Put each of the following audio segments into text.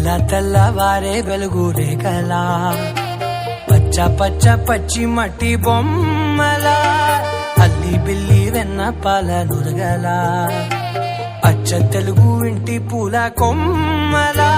తెల్ల తెల్లవారే వెలుగు రేఖల. పచ్చ పచ్చ పచ్చి మట్టి బొమ్మల. అల్లి బిల్లి వెన్న పాల నురగల. అచ్చ తెలుగు ఇంటి పూల కొమ్మలా.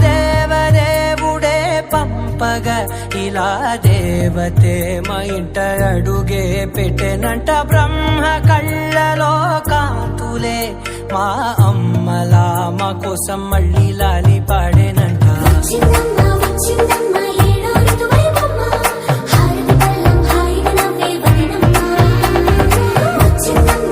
దేవదేవుడే పంపగ ఇలా దేవతే మా ఇంట అడుగే పెట్టెనంట బ్రహ్మ కళ్ళలో కాంతులే. మా అమ్మలా మా కోసం మళ్ళీ లాలి పాడేనంట.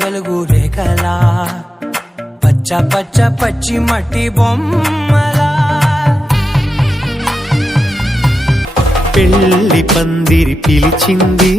వెలుగు రేఖలా. పచ్చ పచ్చ పచ్చి మట్టి బొమ్మలా పెళ్ళి పందిరి పిలిచింది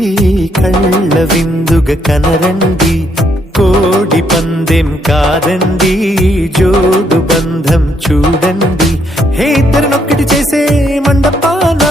కళ్ళ విందుగ కనరండి. కోడి పందెం కాదండి జోడు బంధం చూడండి. హే ఇద్దరినొక్కటి చేసే మండపాన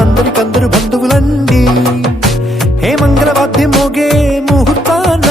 అందరికందరు బంధువులండి. హే మంగళవాద్యం మోగే ముహూర్తాన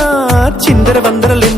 చిందర వందరలెందుకండి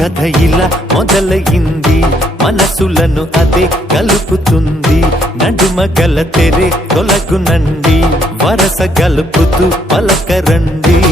కథ ఇలా మొదలయింది మనసులను అదే కలుపుతుంది. నడుమ గల తెరే తొలగునండి వరస గలుపుతూ పలకరండి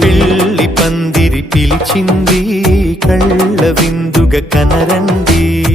పెళ్ళి పందిరి పిలిచింది. కళ్ళ విందుగ కనరండి.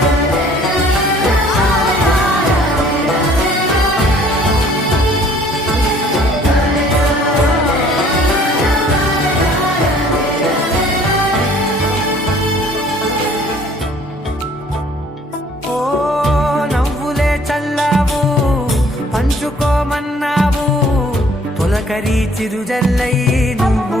తొలకరి చిరుజల్లై నువ్వు.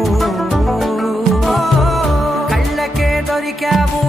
కళ్ళకే దొరికావు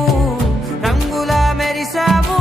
రంగులా మెరిసావు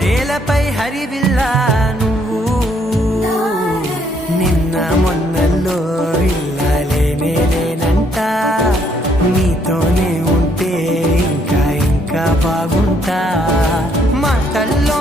నేలపై హరివిల్లా నువ్వు. నిన్న మొన్నల్లో ఇలా లేనే లేనంట నీతోనే ఉంటే ఇంకా ఇంకా బాగుంటా. మాటల్లో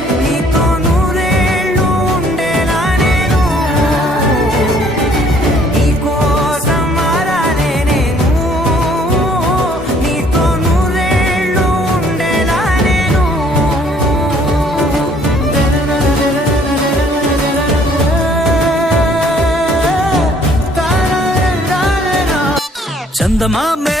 చందమామే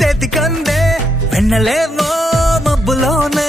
చేతి కందే వెన్నలేమో మబ్బులోనే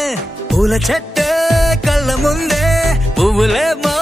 పూల చెట్టే కళ్ళ ముందే పువ్వులేమో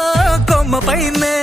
కొమ్మ పైనే.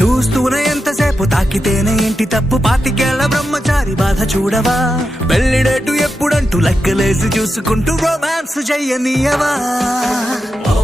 చూస్తూనే ఎంతసేపు తాకితేనే ఏంటి తప్పు పాతికేళ్ళ బ్రహ్మచారి బాధ చూడవా? పెళ్ళిడేటు ఎప్పుడంటూ లెక్కలేసి చూసుకుంటూ రొమాన్స్ చెయ్యనీయవా oh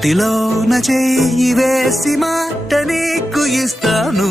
చేతిలోన చెయ్యి వేసి మాట నీకు ఇస్తాను.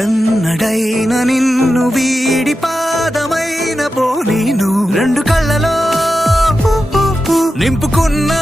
ఎన్నడైనా నిన్ను వీడి పాదమైన పోనీను రెండు కళ్ళలో నింపుకున్న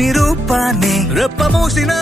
నిరూపాన్ని రెప్పమూసిన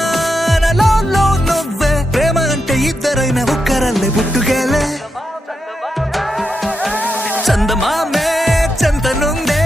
నువ్వే. ప్రేమ అంటే ఇద్దరైన ఒక్కరల్లే పుట్టుకెళ్ళే. చందమామే చెంతనుందే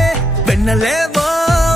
వెన్నలేవో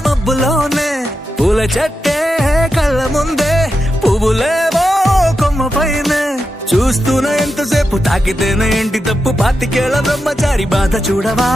మబ్బులోనే. పూల చెట్టే కళ్ళ ముందే పువ్వులేవో కొమ్మ పైన. చూస్తూనే ఎంతసేపు తాకితేనే ఏంటి తప్పు పాతికేళ్ళ బ్రహ్మచారి బాధ చూడవా?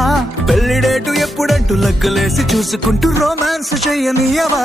పెళ్ళి డేటు ఎప్పుడంటూ లెక్కలేసి చూసుకుంటూ రొమాన్స్ చెయ్యనీయవా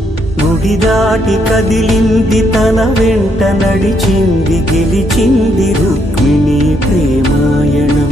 గుడి దాటి కదిలింది తన వెంట నడిచింది గెలిచింది రుక్మిణి ప్రేమాయణం.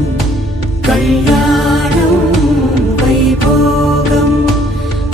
కళ్యాణం వైభోగం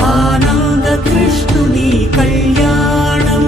ఆనంద కృష్ణుని కళ్యాణం.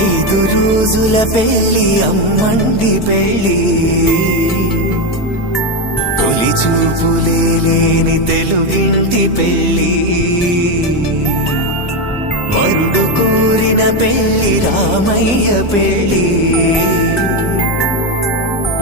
ఐదు రోజుల పెళ్ళి అమ్మండి పెళ్ళి చూపులే లేని తెలుగింటి పెళ్ళి. మరుడు కోరిన పెళ్ళి రామయ్య పెళ్ళి.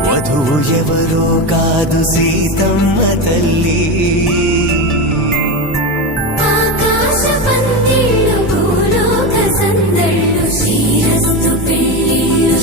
వధువు ఎవరో కాదు సీతమ్మ తల్లి. ఆకాశ సందళ్ళు శ్రీరస్తు పెళ్ళిళ్ళు